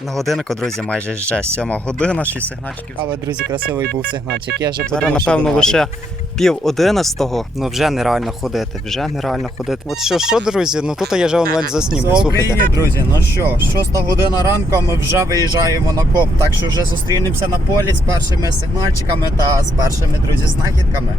На годинку, друзі, майже вже сьома година, шість сигнальчиків. Але, друзі, красивий був сигнальчик. Я вже зараз, напевно, лише пів одинадцятого, ну вже нереально ходити. Вже нереально ходити. От що, що, друзі, ну тут я вже онлайн. Слава Слухайте. Україні, друзі. Ну що, шоста година ранку, ми вже виїжджаємо на коп. Так що вже зустрінемося на полі з першими сигнальчиками та з першими друзі знахідками.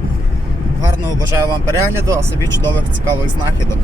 Гарного бажаю вам перегляду, а собі чудових цікавих знахідок.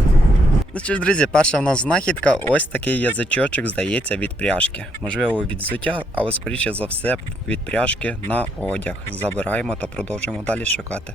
Ну що ж, друзі, перша в нас знахідка, ось такий язичочок, здається, від пряжки. Можливо, від взуття, але скоріше за все від пряжки на одяг. Забираємо та продовжуємо далі шукати.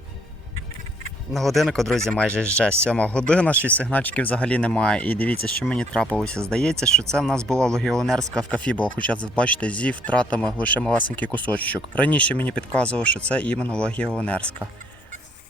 На годинку, друзі, майже вже сьома година, шість сигнальчиків взагалі немає. І дивіться, що мені трапилося. Здається, що це в нас була легіонерська в кафібо, хоча бачите, зі втратами лише малесенький кусочок. Раніше мені підказувало, що це іменно легіонерська.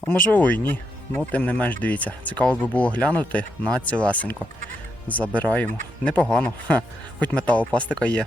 А можливо і ні. Ну, тим не менш, дивіться, цікаво би було глянути на цілесенько. Забираємо. Непогано. Ха. Хоч металопластика є.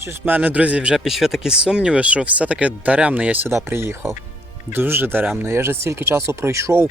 Щось в мене, друзі, вже пішли такі сумніви, що все-таки даремно я сюди приїхав. Дуже даремно. Я вже стільки часу пройшов.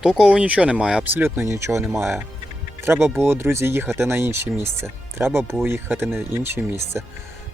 Такого нічого немає, абсолютно нічого немає. Треба було, друзі, їхати на інше місце. Треба було їхати на інше місце.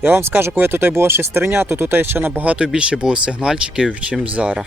Я вам скажу, коли тут була шестерня, то тут ще набагато більше було сигнальчиків, чим зараз.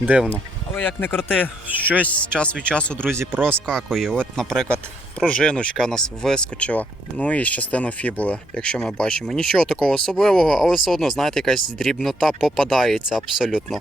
Дивно. Але як не крути, щось час від часу, друзі, проскакує. От, наприклад, пружиночка нас вискочила. Ну і з частину фібули, якщо ми бачимо. Нічого такого особливого, але все одно, знаєте, якась дрібнота попадається абсолютно.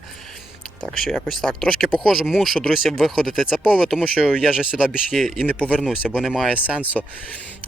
Так що якось так. Трошки похоже, мушу, друзі, виходити це поле, тому що я же сюди більше і не повернуся, бо немає сенсу.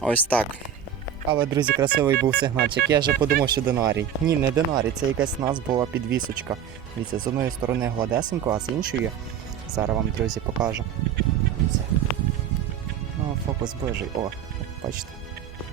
Ось так. Але, друзі, красивий був сигнальчик. Я вже подумав, що динарій. Ні, не динарій, це якась у нас була підвісочка. Дивіться, з одної сторони гладесенько, а з іншої. Зараз вам, друзі, покажу. Це. Ну, фокус ближий. О, бачите.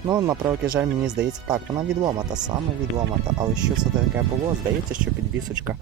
Ну, на превеликий жаль, мені здається, так, вона відломата, саме відломата. Але що це таке було? Здається, що підвісочка.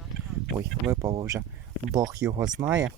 Ой, випало вже. Бог його знає.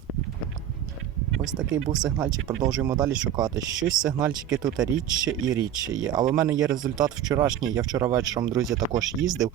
Ось такий був сигнальчик, продовжуємо далі шукати. Щось сигнальчики тут рідше і рідше є. Але в мене є результат вчорашній. Я вчора вечором, друзі, також їздив,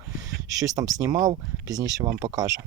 щось там знімав, пізніше вам покажу.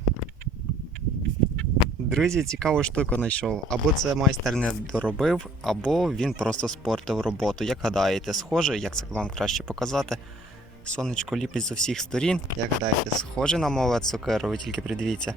Друзі, цікаву штуку знайшов. Або це майстер не доробив, або він просто спортив роботу. Як гадаєте, схоже, як це вам краще показати? Сонечко ліпить з усіх сторін. Як гадаєте, схоже на мове цукеру, ви тільки придивіться.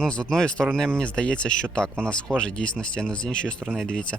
Ну, з одної сторони, мені здається, що так, вона схожа дійсності, але з іншої сторони, дивіться,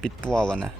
підплавлене.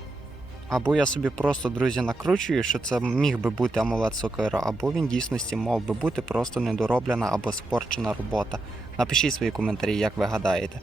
Або я собі просто, друзі, накручую, що це міг би бути амулет сокира, або він дійсності мав би бути просто недороблена або спорчена робота. Напишіть свої коментарі, як ви гадаєте.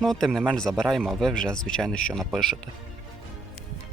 Ну, тим не менш, забираємо, а ви вже, звичайно, що напишете.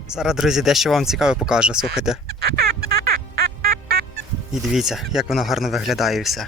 Зараз, друзі, дещо вам цікаве покажу, слухайте. І дивіться, як воно гарно виглядає і все.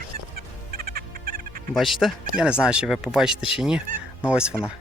Бачите? Я не знаю, чи ви побачите чи ні. Ну ось вона.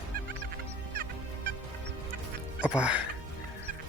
Опа.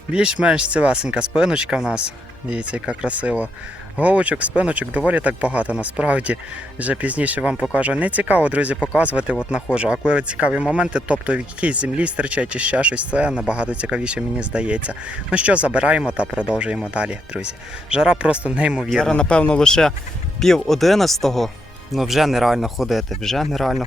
Більш-менш цілесенька спиночка в нас. Дивіться, яка красиво. Голочок, спиночок доволі так багато насправді. Вже пізніше вам покажу. Не цікаво, друзі, показувати, от нахожу. А коли цікаві моменти, тобто в якійсь землі стерчать чи ще щось, це набагато цікавіше, мені здається. Ну що, забираємо та продовжуємо далі, друзі. Жара просто неймовірна. Зараз, напевно, лише пів одинадцятого. Ну вже нереально ходити, вже нереально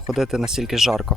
ходити настільки жарко.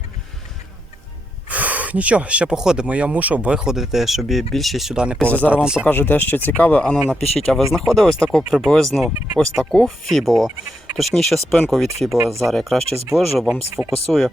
Фух, Нічого, ще походимо. Я мушу виходити, щоб більше сюди не повертатися. Зараз вам покажу дещо цікаве. Ану, напишіть, а ви знаходили ось таку приблизно ось таку фібулу? Точніше, спинку від фібули. Зараз я краще зближу, вам сфокусую.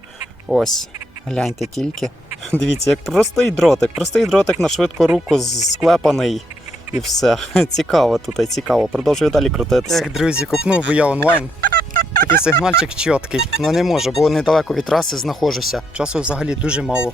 Ось. Гляньте тільки. Дивіться, як простий дротик. Простий дротик на швидку руку склепаний. І все. Цікаво тут, цікаво. Продовжую далі крутитися. Як друзі, купнув би я онлайн. Такий сигнальчик чіткий. Ну не можу, бо недалеко від траси знаходжуся. Часу взагалі дуже мало.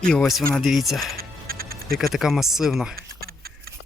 І ось вона, дивіться. Яка така масивна.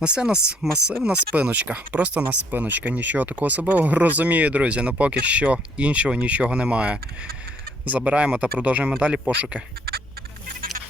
Масивна, масивна спиночка. Просто на спиночка. Нічого такого особливого. Розумію, друзі, але поки що іншого нічого немає. Забираємо та продовжуємо далі пошуки.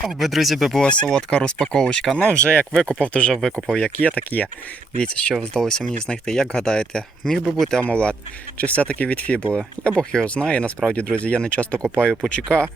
Ох би, друзі, би була солодка розпаковочка. Ну, вже як викопав, то вже викопав. Як є, так є. Дивіться, що вдалося мені знайти. Як гадаєте, міг би бути амулет? Чи все-таки від фібули? Я Бог його знає, насправді, друзі, я не часто копаю по ЧК.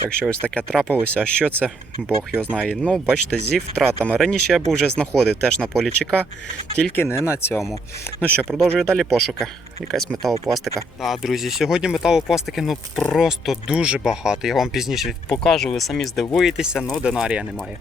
Так що ось таке трапилося. А що це? Бог його знає. Ну, бачите, зі втратами. Раніше я був вже знаходив теж на полі ЧК, тільки не на цьому. Ну що, продовжую далі пошуки. Якась металопластика. Так, друзі, сьогодні металопластики ну просто дуже багато. Я вам пізніше покажу, ви самі здивуєтеся, але динарія немає.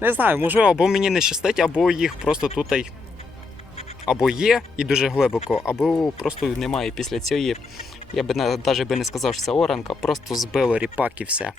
Не знаю, можливо, або мені не щастить, або їх просто тут або є і дуже глибоко, або просто немає після цієї. Я би навіть би не сказав, що це оранка, просто збило ріпак і все.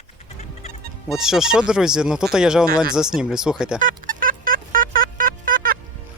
От що, що, друзі, ну тут я вже онлайн заснімлю, слухайте.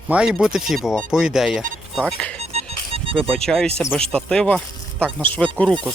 Має бути фібова, по ідеї. Так. Вибачаюся, без штатива. Так, на швидку руку.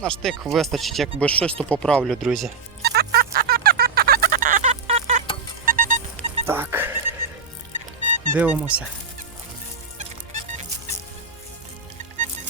На штик вистачить, якби щось, то поправлю, друзі. Дивимося.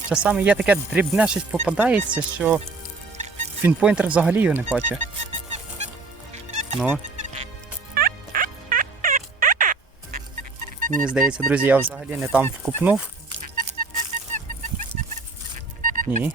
Часами є таке дрібне щось попадається, що фінпойнтер взагалі його не бачить. Ну. Мені здається, друзі, я взагалі не там вкупнув. Ні.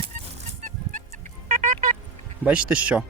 Бачите що?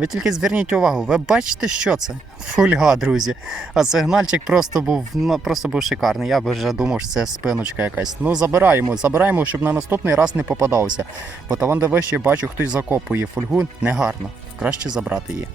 Ви тільки зверніть увагу, ви бачите, що це? Фульга, друзі. А сигнальчик просто був, ну, просто був шикарний. Я би вже думав, що це спиночка якась. Ну, забираємо, забираємо, щоб на наступний раз не попадався. Бо та вон де вище бачу, хтось закопує фольгу негарно. Краще забрати її.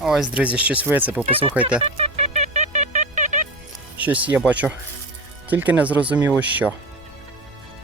Ось, друзі, щось вицепив, послухайте. Щось я бачу. Тільки не зрозуміло що.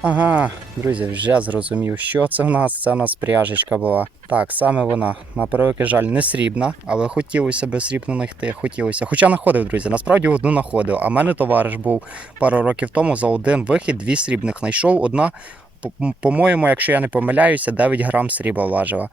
Ага, друзі, вже зрозумів, що це в нас. Це в нас пряжечка була. Так, саме вона, на превеликий жаль, не срібна, але хотілося б срібну знайти, хотілося. Хоча знаходив, друзі, насправді одну знаходив. А мене товариш був пару років тому за один вихід, дві срібних знайшов. Одна, по- по-моєму, якщо я не помиляюся, 9 грам срібла важила.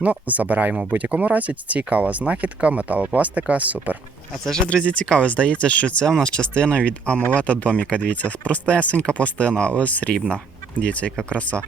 Ну, забираємо в будь-якому разі. Цікава знахідка, металопластика, супер. А це ж, друзі, цікаво. Здається, що це в нас частина від амулета доміка. Дивіться, простесенька пластина, але срібна. Дивіться, яка краса.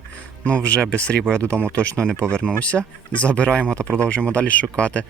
Ну, вже без срібла я додому точно не повернуся. Забираємо та продовжуємо далі шукати.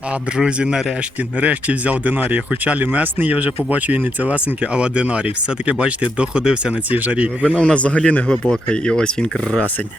А, друзі, нарешті, нарешті взяв динарій. Хоча лімесний я вже побачив і не цілесенький, але динарій. Все-таки, бачите, доходився на цій жарі. Глибина у нас взагалі не глибока, і ось він красень.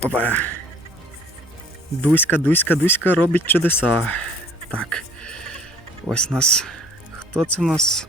Папа. Дуська, Дуська, Дуська робить чудеса. Так. Ось нас. Хто це у нас?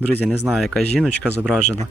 Друзі, не знаю, яка жіночка зображена.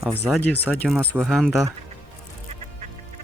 А взаді, взаді у нас легенда.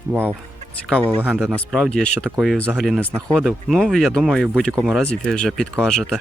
Вау. Цікава легенда насправді, я ще такої взагалі не знаходив. Ну, я думаю, в будь-якому разі ви вже підкажете.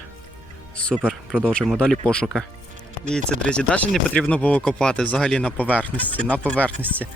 Супер, продовжуємо далі пошуки. Дивіться, друзі, навіть не потрібно було копати взагалі на поверхності, на поверхності.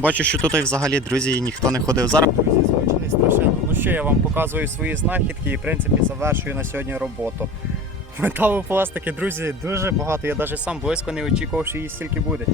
Бачу, що тут взагалі, друзі, ніхто не ходив. Зараз що, я вам показую свої знахідки і, в принципі, завершую на сьогодні роботу. Металопластики, друзі, дуже багато. Я навіть сам близько не очікував, що її стільки буде.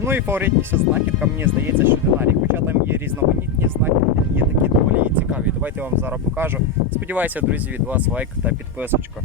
Ну і фаворитніша знахідка, мені здається, що динарій. Хоча там є різноманітні знахідки, є такі доволі і цікаві. Давайте я вам зараз покажу. Сподіваюся, друзі, від вас лайк та підписочка.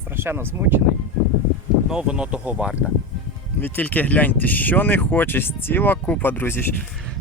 Страшенно змучений, але воно того варте. Ви тільки гляньте, що не хочеш, ціла купа, друзі.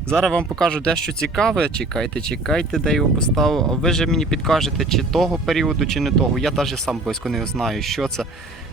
Зараз вам покажу дещо цікаве. Чекайте, чекайте, де його поставив. А ви же мені підкажете, чи того періоду, чи не того. Я навіть сам близько не знаю, що це.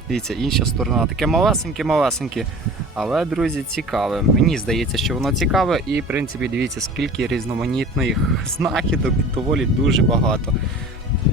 Дивіться, інша сторона. Таке малесеньке, малесеньке. Але, друзі, цікаве. Мені здається, що воно цікаве, і в принципі дивіться, скільки різноманітних знахідок, доволі дуже багато.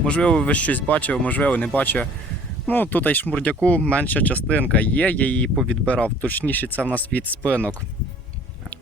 Можливо, ви щось бачили, можливо, не бачили. Ну, тут й шмурдяку менша частинка є, я її повідбирав. Точніше, це в нас від спинок.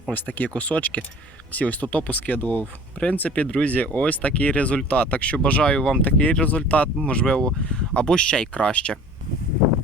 Ось такі кусочки. Всі ось тут поскидував. В принципі, друзі, ось такий результат. Так що бажаю вам такий результат, можливо, або ще й краще.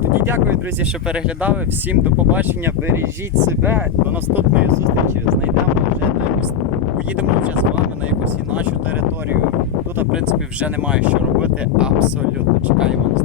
Тоді дякую, друзі, що переглядали. Всім до побачення. Бережіть себе. До наступної зустрічі. Знайдемо вже на якусь. Поїдемо вже з вами на якусь іншу територію. Тут, в принципі, вже немає що робити. Абсолютно чекаємо.